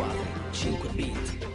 squadre, 5 beat.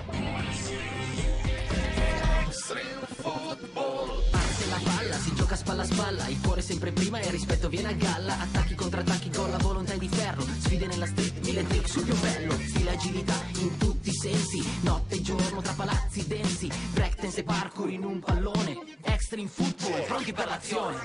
Parte la palla, si gioca spalla a spalla, il cuore sempre prima e il rispetto viene a galla. Attacchi, contrattacchi, gol, la volontà è di ferro. Sfide nella street, mille trick sul più Stile agilità in tutti i sensi, notte e giorno tra palazzi densi. Breakdance e parkour in un pallone. Extreme football, pronti per l'azione.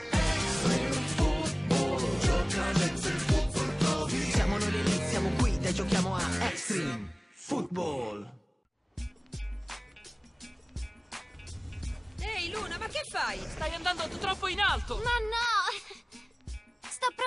Siamo noi l'elite, siamo qui e giochiamo a Extreme Football. Ehi Luna, ma che fai? Stai andando troppo in alto! Ma no!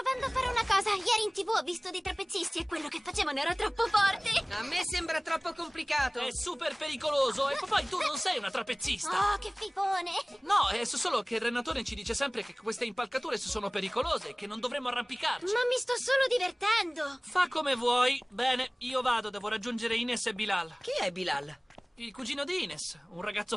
Provando a fare una cosa. Ieri in tv ho visto dei trapezzisti e quello che facevano era troppo forte. A me sembra troppo complicato. È super pericoloso e poi tu non sei una trapezzista! Oh, che fifone! No, è solo che il Renatore ci dice sempre che queste impalcature sono pericolose e che non dovremmo arrampicarci. Ma mi sto solo divertendo. Fa come vuoi. Bene, io vado, devo raggiungere Ines e Bilal. Chi è Bilal? Il cugino di Ines, un ragazzo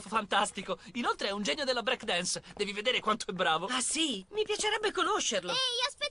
fantastico. Inoltre è un genio della breakdance. Devi vedere quanto è bravo. Ah sì? Mi piacerebbe conoscerlo. Ehi, aspettate!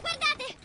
Guardate!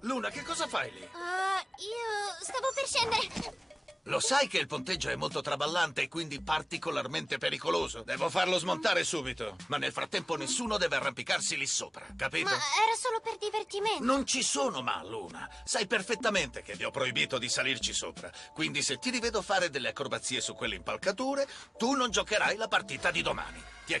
Luna, che cosa fai lì? Ah, io stavo per scendere. Lo sai che il ponteggio è molto traballante e quindi particolarmente pericoloso? Devo farlo smontare subito. Ma nel frattempo nessuno deve arrampicarsi lì sopra, capito? Ma era solo per divertimento. Non ci sono ma, Luna. Sai perfettamente che vi ho proibito di salirci sopra. Quindi se ti rivedo fare delle acrobazie su quelle impalcature, tu non giocherai la partita di domani. Ti è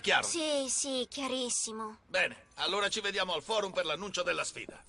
chiaro? Sì, sì, chiarissimo. Bene, allora ci vediamo al forum per l'annuncio della sfida.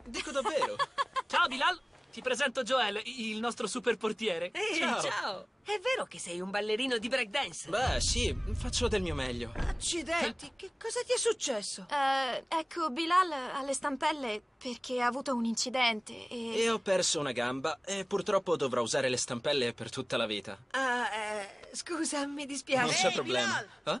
Dico davvero. Ciao Bilal, ti presento Joel, il nostro super portiere. Ehi, ciao. È vero che sei un ballerino di breakdance? Beh, sì, faccio del mio meglio. Accidenti, che cosa ti è successo? Eh, ecco, Bilal ha le stampelle perché ha avuto un incidente e... E ho perso una gamba e purtroppo dovrò usare le stampelle per tutta la vita. Ah, eh, scusa, mi dispiace. Non c'è problema. Eh?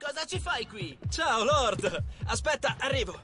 Cosa ci fai qui? Ciao, Lord! Aspetta, arrivo.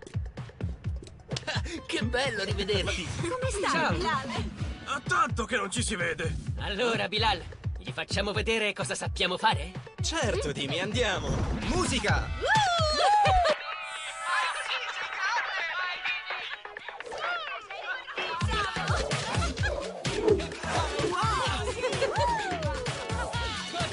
Che bello rivederti. Come stai, Bilal? Ha tanto che non ci si vede. Allora, Bilal, gli facciamo vedere cosa sappiamo fare? Certo, Dimi, andiamo. Musica! Sei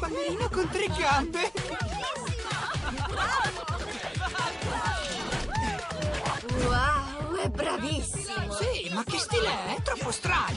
Ballerino con tre gambe! Wow, è bravissimo! Sì, ma che stile è? È troppo strano!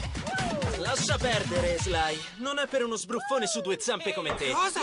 Lascia perdere, Sly. Non è per uno sbruffone su due zampe come te. Cosa?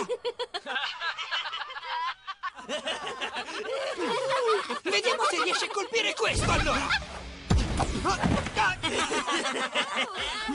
Vediamo se riesce a colpire questo allora!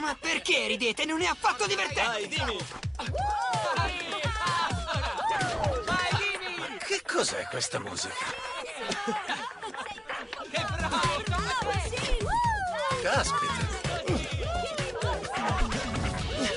Ma perché ridete? Non è affatto divertente! Dai, dimmi. Cos'è questa musica? Caspita.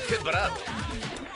Che bravo.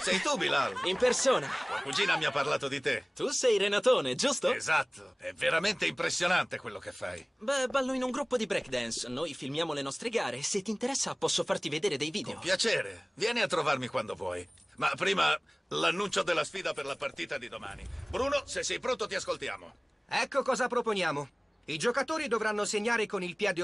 Sei tu, Bilal. In persona. Tua cugina mi ha parlato di te. Tu sei Renatone, giusto? Esatto. È veramente impressionante quello che fai. Beh, ballo in un gruppo di breakdance. Noi filmiamo le nostre gare. Se ti interessa, posso farti vedere dei video. Piacere. Vieni a trovarmi quando vuoi. Ma prima l'annuncio della sfida per la partita di domani. Bruno, se sei pronto ti ascoltiamo. Ecco cosa proponiamo. I giocatori dovranno segnare con il piede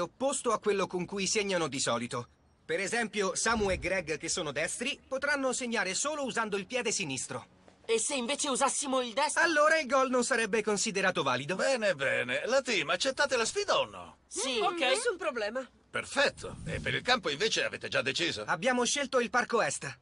opposto a quello con cui segnano di solito. Per esempio, Samu e Greg, che sono destri, potranno segnare solo usando il piede sinistro. E se invece usassimo il destro? Allora il gol non sarebbe considerato valido. Bene, bene. La team, accettate la sfida o no? Sì. Ok, nessun problema. Perfetto. E per il campo invece avete già deciso? Abbiamo scelto il Parco Est.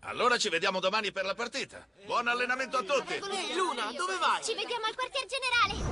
Allora ci vediamo domani per la partita. Buon allenamento a tutti. Luna, dove vai? Ci vediamo al quartier generale!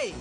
Ehi!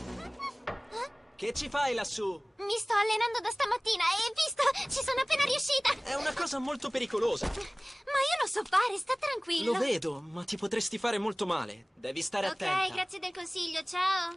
Che ci fai lassù? Mi sto allenando da stamattina e hai visto? Ci sono appena riuscita! È una cosa molto pericolosa. Ma io lo so fare, sta tranquillo! Lo vedo, ma ti potresti fare molto male. Devi stare Ok, attenta. grazie del consiglio, ciao!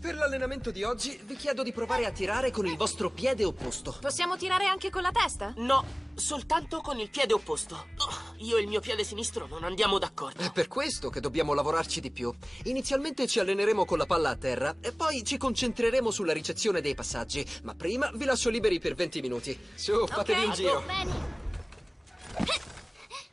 Per l'allenamento di oggi vi chiedo di provare a tirare con il vostro piede opposto. Possiamo tirare anche con la testa? No, soltanto con il piede opposto. Oh, io e il mio piede sinistro non andiamo d'accordo. È per questo che dobbiamo lavorarci di più. Inizialmente ci alleneremo con la palla a terra e poi ci concentreremo sulla ricezione dei passaggi. Ma prima vi lascio liberi per 20 minuti. Su, fatevi un giro. Bene.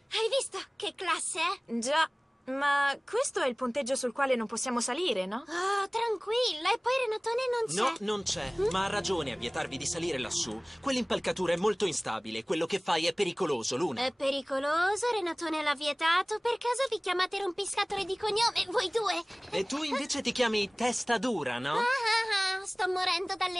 Hai visto che classe è? Già, ma questo è il punteggio sul quale non possiamo salire, no? Oh, tranquilla, e poi Renatone non c'è. No, non c'è, ma ha ragione a vietarvi di salire lassù. Quell'impalcatura è molto instabile, quello che fai è pericoloso, Luna. È pericoloso, Renatone l'ha vietato. Per caso vi chiamate rompiscatole di cognome, voi due? E tu invece ti chiami testa dura, no? Ah, ah, ah, sto morendo dalle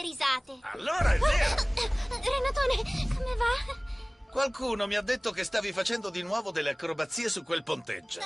risate. Allora è vero! Renatone, come va? Qualcuno mi ha detto che stavi facendo di nuovo delle acrobazie su quel ponteggio. Eh,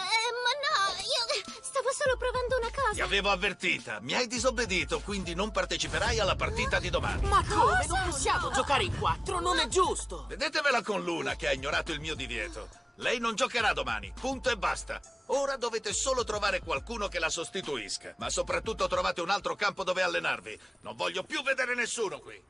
solo provando una Ti cosa. avevo avvertita, mi hai disobbedito, quindi non parteciperai alla partita di domani. Ma come? Non possiamo giocare in quattro, non è giusto. Vedetevela con Luna che ha ignorato il mio divieto. Lei non giocherà domani, punto e basta. Ora dovete solo trovare qualcuno che la sostituisca. Ma soprattutto trovate un altro campo dove allenarvi. Non voglio più vedere nessuno qui.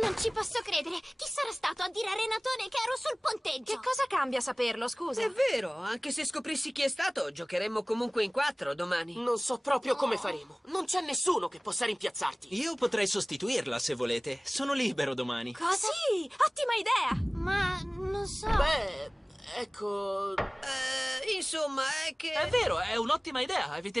Non ci posso credere. Chi sarà stato a dire a Renatone che ero sul ponteggio? Che cosa cambia saperlo, scusa? È vero, anche se scoprissi chi è stato, giocheremmo comunque in quattro domani. Non so proprio come faremo. Non c'è nessuno che possa rimpiazzarti. Io potrei sostituirla se volete. Sono libero domani. Cosa? Sì, ottima idea! Ma non so. Beh, ecco... Eh, insomma, è che... È vero, è un'ottima idea. Avete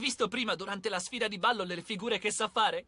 visto prima durante la sfida di ballo le figure che sa fare?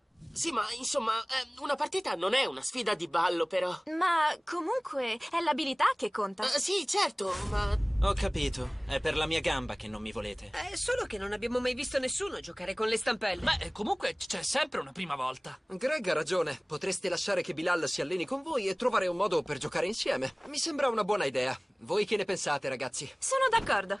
Sì, ma insomma, eh, una partita non è una sfida di ballo, però. Ma comunque è l'abilità che conta. Eh, sì, certo, ma... Ho capito. È per la mia gamba che non mi volete. È solo che non abbiamo mai visto nessuno giocare con le stampelle. Beh, comunque c'è sempre una prima volta. Greg ha ragione. Potreste lasciare che Bilal si alleni con voi e trovare un modo per giocare insieme. Mi sembra una buona idea. Voi che ne pensate, ragazzi? Sono d'accordo.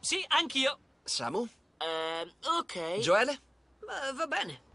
Sì, anch'io. Samu? Eh, ok. Joele? Ma va bene.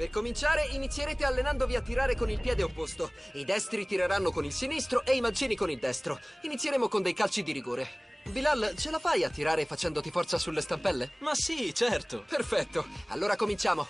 Per cominciare, inizierete allenandovi a tirare con il piede opposto. I destri tireranno con il sinistro e i mancini con il destro. Inizieremo con dei calci di rigore. Bilal, ce la fai a tirare facendoti forza sulle stampelle? Ma sì, certo. Perfetto. Allora cominciamo.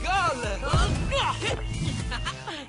Gol!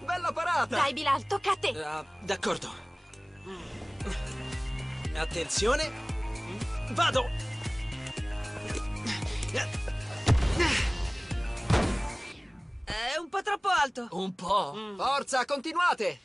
Bella parata! Dai, Bilal, tocca a te. Ah, D'accordo. Attenzione. Vado! È un po' troppo alto. Un po'. Forza, continuate!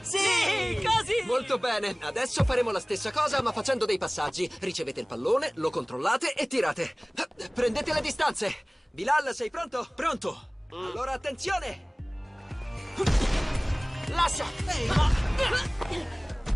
Sì, così! Molto bene. Adesso faremo la stessa cosa, ma facendo dei passaggi. Ricevete il pallone, lo controllate e tirate. Prendete le distanze. Bilal, sei pronto? Pronto? Allora attenzione! Lascia!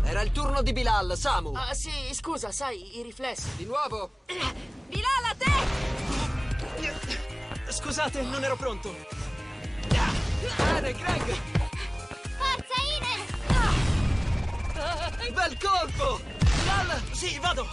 Era il turno di Bilal, Samu. Ah, sì, scusa, sai, i riflessi. Di nuovo. Bilal, a te! Scusate, non ero pronto. Bene, Greg. Forza, Ine! Bel colpo! Bilal, sì, vado.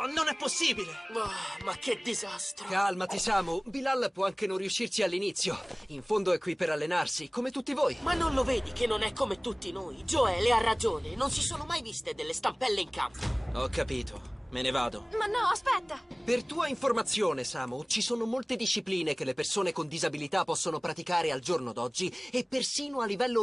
Oh, non è possibile. Ah, ma che disastro. Calmati, Samu. Bilal può anche non riuscirci all'inizio. In fondo è qui per allenarsi, come tutti voi. Ma non lo vedi che non è come tutti noi? Joele ha ragione, non si sono mai viste delle stampelle in campo. Ho capito. Me ne vado. Ma no, aspetta! Per tua informazione, Samu, ci sono molte discipline che le persone con disabilità possono praticare al giorno d'oggi e persino a livello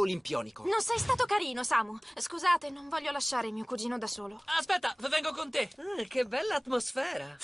olimpionico. Non sei stato carino, Samu. Scusate, non voglio lasciare mio cugino da solo. Aspetta, vengo con te. Ah, che bella atmosfera.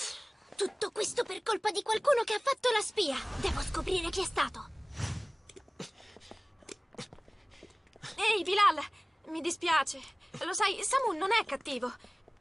Tutto questo per colpa di qualcuno che ha fatto la spia. Devo scoprire chi è stato. Ehi, Bilal, mi dispiace. Lo sai, Samu non è cattivo.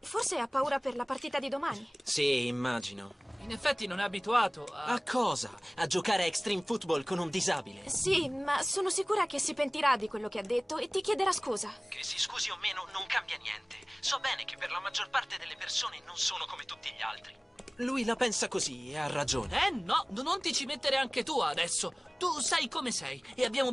Forse ha paura per la partita di domani. Sì, immagino. In effetti non è abituato a... A cosa? A giocare a extreme football con un disabile? Sì, ma sono sicura che si pentirà di quello che ha detto e ti chiederà scusa. Che si scusi o meno non cambia niente. So bene che per la maggior parte delle persone non sono come tutti gli altri. Lui la pensa così e ha ragione. Eh no, non ti ci mettere anche tu adesso. Tu sai come sei e abbiamo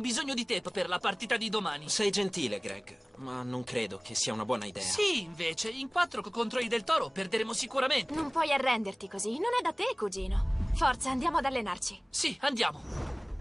bisogno di te per la partita di domani. Sei gentile, Greg, ma non credo che sia una buona idea. Sì, invece, in quattro contro i del Toro perderemo sicuramente. Non puoi arrenderti così, non è da te, cugino. Forza, andiamo ad allenarci. Sì, andiamo.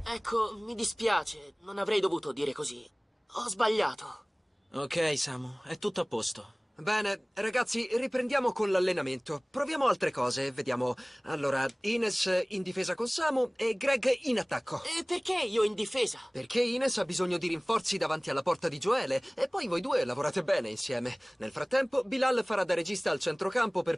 Ecco, mi dispiace, non avrei dovuto dire così. Ho sbagliato. Ok, Samu, è tutto a posto. Bene, ragazzi, riprendiamo con l'allenamento. Proviamo altre cose, vediamo. Allora, Ines in difesa con Samu e Greg in attacco. E perché io in difesa? Perché Ines ha bisogno di rinforzi davanti alla porta di Joele e poi voi due lavorate bene insieme. Nel frattempo, Bilal farà da regista al centrocampo per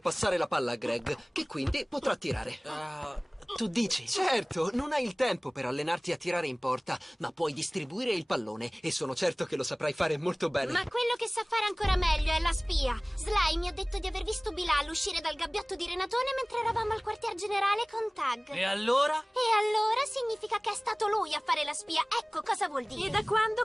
passare la palla a Greg, che quindi potrà tirare. Uh, tu dici? Certo, non hai il tempo per allenarti a tirare in porta, ma puoi distribuire il pallone e sono certo che lo saprai fare molto bene. Ma quello che sa fare ancora meglio è la spia. Sly mi ha detto di aver visto Bilal uscire dal gabbiotto di Renatone mentre eravamo al quartier generale con Tag. E allora? E allora significa che è stato lui a fare la spia. Ecco cosa vuol dire. E da quando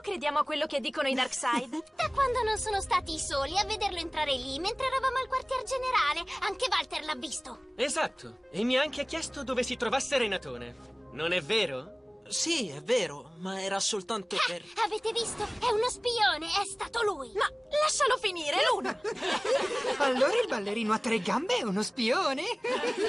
crediamo a quello che dicono i Darkseid? da quando non sono stati i soli a vederlo entrare lì mentre eravamo al quartier generale. Anche Walter l'ha visto. Esatto. E mi ha anche chiesto dove si trovasse Renatone. Non è vero? Sì, è vero, ma era soltanto Eh, per... avete visto? È uno spione, è stato lui. Ma lascialo finire, Luna! Allora il ballerino a tre gambe è uno spione?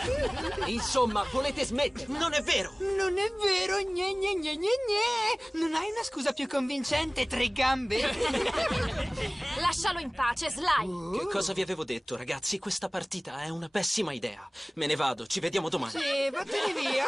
Insomma, volete smettere? Non è vero! Non è vero, gne gne gne gne gne. Non hai una scusa più convincente, tre gambe? Lascialo in pace, Sly! Che cosa vi avevo detto, ragazzi? Questa partita è una pessima idea. Me ne vado, ci vediamo domani. Sì, vattene via.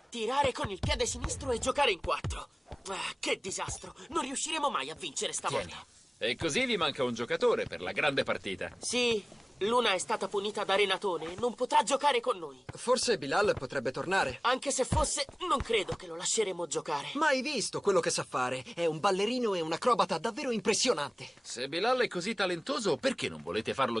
Tirare con il piede sinistro e giocare in quattro. Ah, che disastro! Non riusciremo mai a vincere stavolta. E così vi manca un giocatore per la grande partita. Sì, Luna è stata punita da Renatone e non potrà giocare con noi. Forse Bilal potrebbe tornare. Anche se fosse, non credo che lo lasceremo giocare. Mai visto quello che sa fare. È un ballerino e un acrobata davvero impressionante. Se Bilal è così talentoso, perché non volete farlo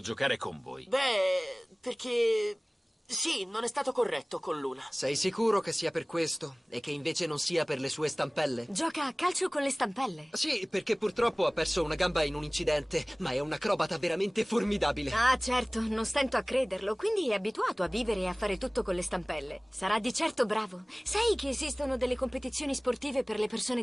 giocare con voi? Beh, perché... Sì, non è stato corretto con Luna. Sei sicuro che sia per questo? E che invece non sia per le sue stampelle? Gioca a calcio con le stampelle. Sì, perché purtroppo ha perso una gamba in un incidente, ma è un acrobata veramente formidabile. Ah, certo, non stento a crederlo, quindi è abituato a vivere e a fare tutto con le stampelle. Sarà di certo bravo. Sai che esistono delle competizioni sportive per le persone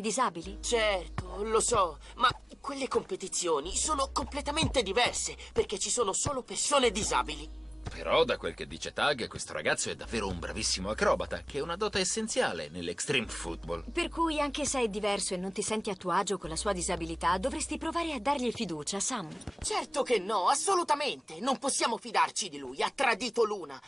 disabili? Certo, lo so, ma quelle competizioni sono completamente diverse, perché ci sono solo persone disabili. Però, da quel che dice Tag, questo ragazzo è davvero un bravissimo acrobata, che è una dote essenziale nell'extreme football. Per cui, anche se è diverso e non ti senti a tuo agio con la sua disabilità, dovresti provare a dargli fiducia, Sam. Certo che no, assolutamente. Non possiamo fidarci di lui. Ha tradito Luna.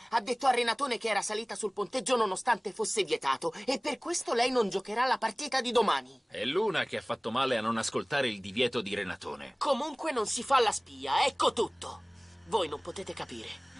Ha detto a Renatone che era salita sul ponteggio nonostante fosse vietato. E per questo lei non giocherà la partita di domani. È Luna che ha fatto male a non ascoltare il divieto di Renatone. Comunque non si fa la spia, ecco tutto. Voi non potete capire.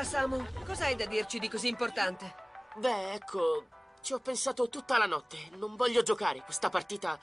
Allora, Samu, cos'hai da dirci di così importante? Beh, ecco, ci ho pensato tutta la notte. Non voglio giocare questa partita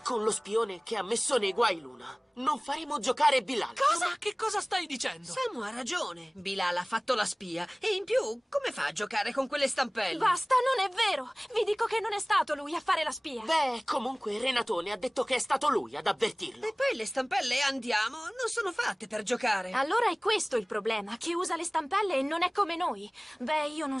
con lo spione che ha messo nei guai Luna. Non faremo giocare Bilal. Cosa? Che cosa stai dicendo? Samu ha ragione. Bilal ha fatto la spia. E in più, come fa a giocare con quelle stampelle? Basta, non è vero! Vi dico che non è stato lui a fare la spia. Beh, comunque Renatone ha detto che è stato lui ad avvertirlo. E poi le stampelle andiamo non sono fatte per giocare. Allora è questo il problema, che usa le stampelle e non è come noi. Beh, io non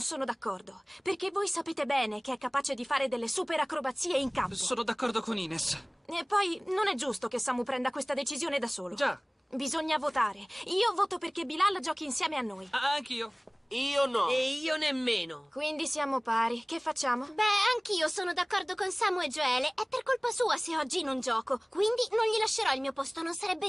sono d'accordo. Perché voi sapete bene che è capace di fare delle super acrobazie in campo. Sono d'accordo con Ines. E poi non è giusto che Samu prenda questa decisione da solo. Già. Bisogna votare. Io voto perché Bilal giochi insieme a noi. Ah, anch'io. Io no. E io nemmeno. Quindi siamo pari. Che facciamo? Beh, anch'io sono d'accordo con Samu e Joele. È per colpa sua se oggi non gioco. Quindi non gli lascerò il mio posto, non sarebbe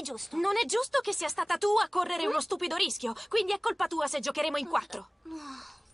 giusto. Non è giusto che sia stata tu a correre uno stupido rischio. Quindi è colpa tua se giocheremo in quattro.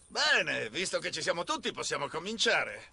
Bene, visto che ci siamo tutti, possiamo cominciare.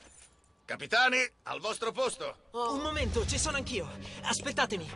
Capitani, al vostro posto. Un momento, ci sono anch'io. Aspettatemi.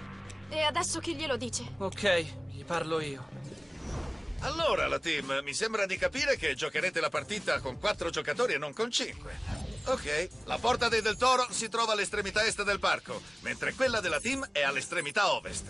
E adesso chi glielo dice? Ok, gli parlo io. Allora, la team, mi sembra di capire che giocherete la partita con quattro giocatori e non con cinque. Ok, la porta dei Del Toro si trova all'estremità est del parco, mentre quella della team è all'estremità ovest.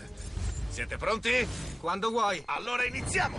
Siete pronti? Quando vuoi. Allora iniziamo!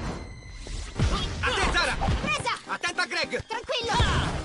A te, Zara! Presa! Attenta Greg! Tranquillo! Ben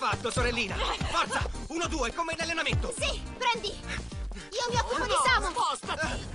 fatto, sorellina! Forza! Uno, due, come in allenamento! Sì, prendi! Io mi occupo di Samu! Spostati!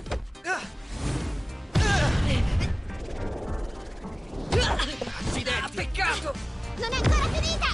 Accidenti! Peccato! Non è ancora finita!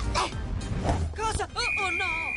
Cosa? Oh, oh no!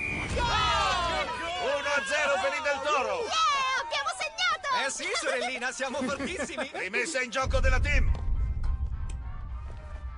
1-0 per i Del Toro! Yeah, abbiamo segnato! Eh sì, sorellina! Siamo fortissimi! Rimessa in gioco della team!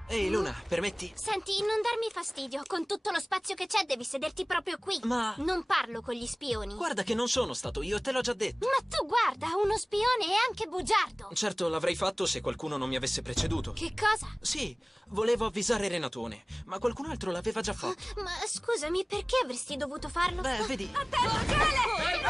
Ehi, Luna, permetti? Senti, non darmi fastidio. Con tutto lo spazio che c'è devi sederti proprio qui. Ma- Non parlo con gli spioni. Guarda che non sono stato io, te l'ho già detto. Ma tu guarda, uno spione è anche bugiardo. Certo, l'avrei fatto se qualcuno non mi avesse preceduto. Che cosa? Sì, volevo avvisare Renatone, ma qualcun altro l'aveva già fatto. Ma scusami, perché avresti dovuto farlo? Beh, vedi. Attento, Gele!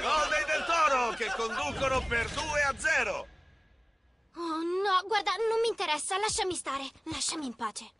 Gol dei Del Toro che conducono per 2 a 0. Oh no, guarda, non mi interessa, lasciami stare. Lasciami in pace.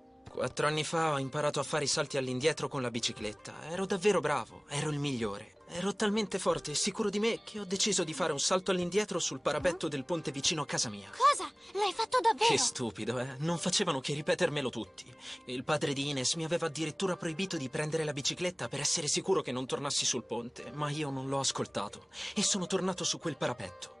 Quattro anni fa ho imparato a fare i salti all'indietro con la bicicletta. Ero davvero bravo, ero il migliore. Ero talmente forte e sicuro di me che ho deciso di fare un salto all'indietro sul parapetto del ponte vicino a casa mia. Cosa? L'hai fatto davvero? Che stupido, eh? Non facevano che ripetermelo tutti. Il padre di Ines mi aveva addirittura proibito di prendere la bicicletta per essere sicuro che non tornassi sul ponte, ma io non l'ho ascoltato e sono tornato su quel parapetto.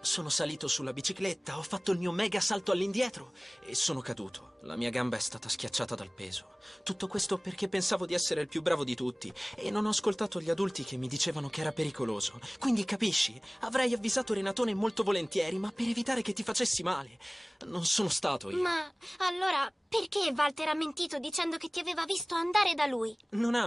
Sono salito sulla bicicletta, ho fatto il mio mega salto all'indietro e sono caduto. La mia gamba è stata schiacciata dal peso. Tutto questo perché pensavo di essere il più bravo di tutti e non ho ascoltato gli adulti che mi dicevano che era pericoloso. Quindi capisci? Avrei avvisato Renatone molto volentieri, ma per evitare che ti facessi male. Non sono stato io. Ma allora, perché Walter ha mentito dicendo che ti aveva visto andare da lui? Non ha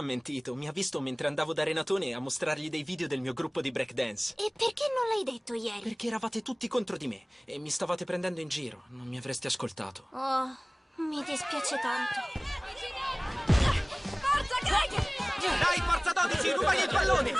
mentito, mi ha visto mentre andavo da Renatone a mostrargli dei video del mio gruppo di breakdance. E perché non l'hai detto ieri? Perché eravate tutti contro di me e mi stavate prendendo in giro. Non mi avreste ascoltato. Oh, mi dispiace tanto. Forza, Greg! Dai, forza 12, rubagli il pallone!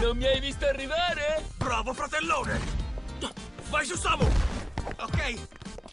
Non mi hai visto arrivare? Bravo, fratellone! Vai su Samu! Ok,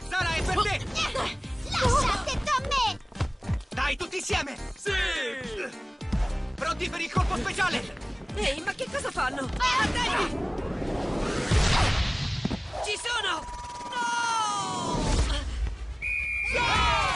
Sara è per te! Lascia, detto a me! Dai, tutti insieme! Sì! Pronti per il colpo speciale! Ehi, ma che cosa fanno? Attenti! Ci sono!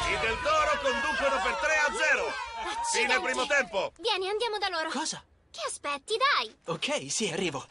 I Del Toro conducono per 3 a 0. Fine Accidenti. primo tempo. Vieni, andiamo da loro. Cosa? Che aspetti, dai! Ok, sì, arrivo.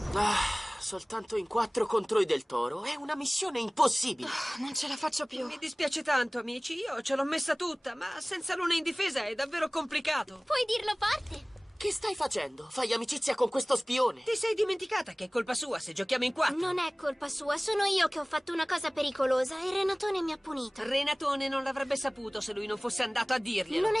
Ah, soltanto in quattro contro i del Toro. È una missione impossibile. Non ce la faccio più. Mi dispiace tanto, amici. Io ce l'ho messa tutta, ma senza Luna in difesa è davvero complicato. Puoi dirlo forte? Che stai facendo? Fai amicizia con questo spione? Ti sei dimenticata che è colpa sua se giochiamo in quattro? Non è colpa sua, sono io che ho fatto una cosa pericolosa e Renatone mi ha punito. Renatone non l'avrebbe saputo se lui non fosse andato a dirglielo. Non è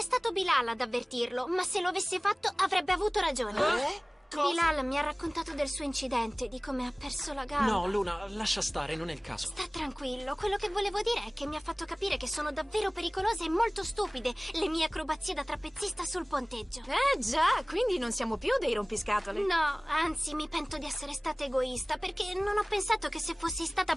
stato Bilal ad avvertirlo, ma se lo avesse fatto avrebbe avuto ragione. Eh? Cosa? Bilal mi ha raccontato del suo incidente, di come ha perso la gamba. No, Luna, lascia stare, non è il caso. Sta tranquillo, quello che volevo dire è che mi ha fatto capire che sono davvero pericolose e molto stupide le mie acrobazie da trapezzista sul ponteggio. Eh già, quindi non siamo più dei rompiscatole. No, anzi, mi pento di essere stata egoista perché non ho pensato che se fossi stata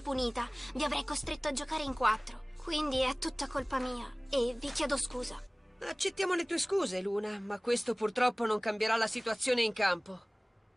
punita vi avrei costretto a giocare in quattro. Quindi è tutta colpa mia e vi chiedo scusa. Accettiamo le tue scuse, Luna, ma questo purtroppo non cambierà la situazione in campo.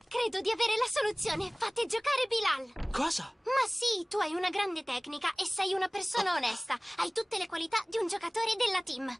Credo di avere la soluzione. Fate giocare Bilal. Cosa? Ma sì, tu hai una grande tecnica e sei una persona onesta. Hai tutte le qualità di un giocatore della team.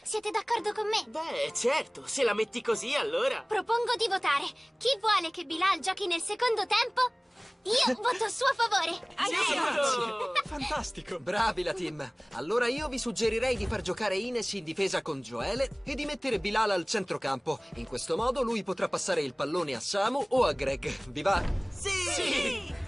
Siete d'accordo con me? Beh, certo, se la metti così allora. Propongo di votare. Chi vuole che Bilal giochi nel secondo tempo? Io voto a suo favore. Fantastico. Bravi la team. Allora io vi suggerirei di far giocare Ines in difesa con Joele e di mettere Bilal al centrocampo. In questo modo lui potrà passare il pallone a Samu o a Greg. Vi va? Sì!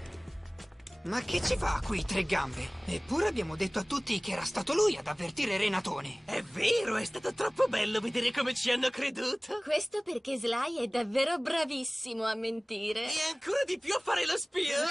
Ma che ci fa qui tre gambe? Eppure abbiamo detto a tutti che era stato lui ad avvertire Renatone. È vero, è stato troppo bello vedere come ci hanno creduto. Questo perché Sly è davvero bravissimo a mentire. E ancora di più a fare lo spia.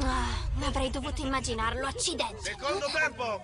Ah, avrei dovuto immaginarlo, accidenti. Secondo tempo.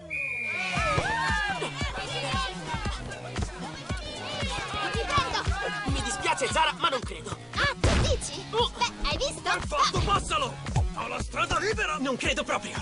Dispiace, Zara, ma non credo. Ah, tu dici? Beh, hai visto? Fatto, passalo. Ho la strada libera. Non credo proprio.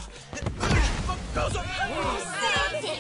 Cosa? Sì.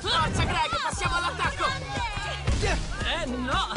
Forza, Greg, passiamo all'attacco. Eh, no!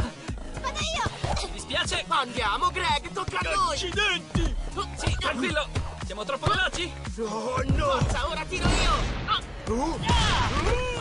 Vado io! Mi dispiace! Andiamo, Greg, tocca a noi. Accidenti. Sì, tranquillo! Siamo troppo veloci? Oh no. Forza, ora tiro io. Ah.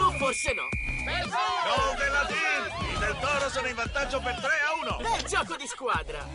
O forse no. Gol della team. I Del Toro sono in vantaggio per 3 a 1. Bel gioco di squadra.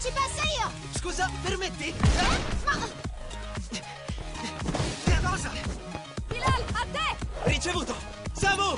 Ci passo io! Scusa, permetti? Eh? Ma... Cosa? Bilal, a te! Ricevuto. Samu!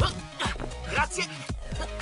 Ah, Grazie.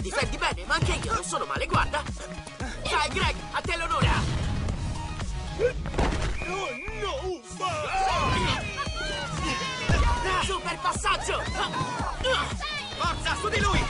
Difendi bene, ma anche io non sono male, guarda. Dai, Greg, a te l'onore. Super passaggio! Forza, su di lui!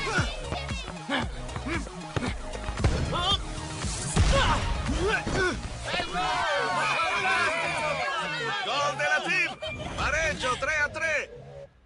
Gol della team! Pareggio 3 a 3!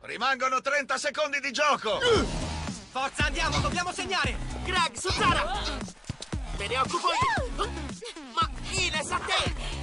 Rimangono 30 secondi di gioco! Forza, andiamo, dobbiamo segnare! Greg, su Zara! Me ne occupo io! Ma Ines, a te!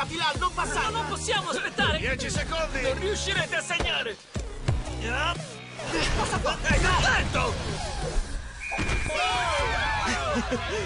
Aspetta, Bilal, non passare! Non possiamo aspettare! 10 secondi! Non riuscirete a segnare! Ehi, attento!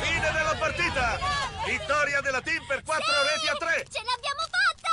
Fine della partita! Vittoria della team per 4 reti a 3! Ce l'abbiamo fatta!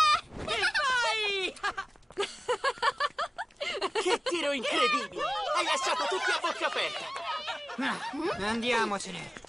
Che tiro incredibile! Hai lasciato tutti a bocca aperta! Andiamocene.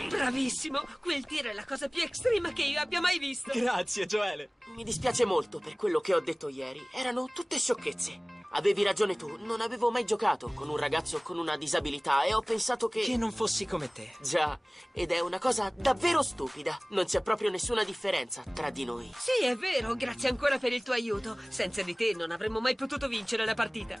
Bravissimo! Quel tiro è la cosa più estrema che io abbia mai visto! Grazie, Joele. Mi dispiace molto per quello che ho detto ieri. Erano tutte sciocchezze. Avevi ragione tu, non avevo mai giocato con un ragazzo con una disabilità e ho pensato che... Che non fossi come te. Già, ed è una cosa davvero stupida. Non c'è proprio nessuna differenza tra di noi. Sì, è vero, grazie ancora per il tuo aiuto. Senza di te non avremmo mai potuto vincere la partita.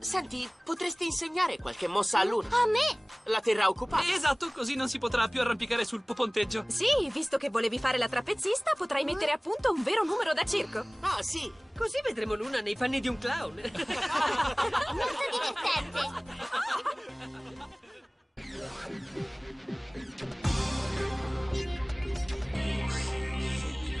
Senti, potresti insegnare qualche mossa a Luna? A me! La terrà occupata. Esatto, così non si potrà più arrampicare sul ponteggio. Sì, visto che volevi fare la trapezzista, potrai mettere a punto un vero numero da circo. Ah, sì. Così vedremo Luna nei panni di un clown. Molto divertente!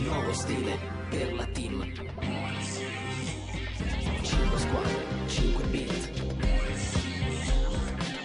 Nuovo stile per la team. 5 squadre, 5 beat.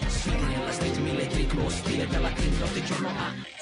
Sfide nella street, mille trick, nuovo stile per la team, notte giorno A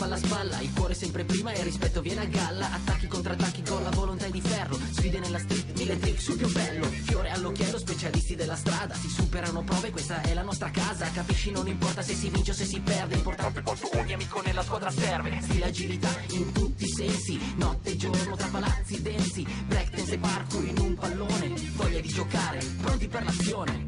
spalla a spalla Il cuore sempre prima e il rispetto viene a galla. Attacchi contro attacchi con la volontà di ferro Sfide nella street, mille trick sul più bello. Fiore all'occhiello, specialisti della strada Si superano prove, questa è la nostra casa. Capisci non importa se si vince o se si perde Importante quanto ogni amico nella squadra serve. Stile agilità in tutti i sensi Notte e giorno tra palazzi densi Breakdance e parkour in un pallone Voglia di giocare, pronti per l'azione.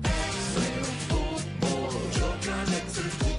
Essere football, gioca all'essere football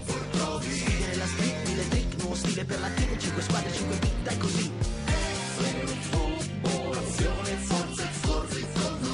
stile per la China, 5 squadre, 5 vita e così.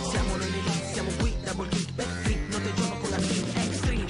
Siamo noi lì, siamo qui, double kick, back flip, notte e giorno con la team extreme.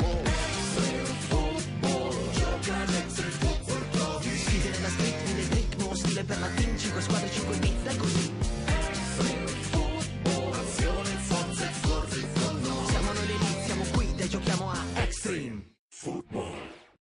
Sfide nella street, mille trick, nuovo stile per la team.